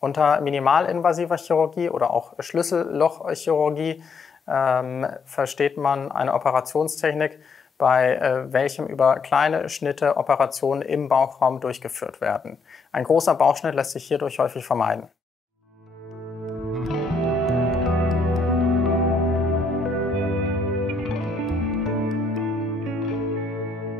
Unter minimalinvasiver Chirurgie oder auch Schlüssellochchirurgie ähm, versteht man eine Operationstechnik, bei äh, welchem über kleine Schnitte Operationen im Bauchraum durchgeführt werden. Ein großer Bauchschnitt lässt sich hierdurch häufig vermeiden.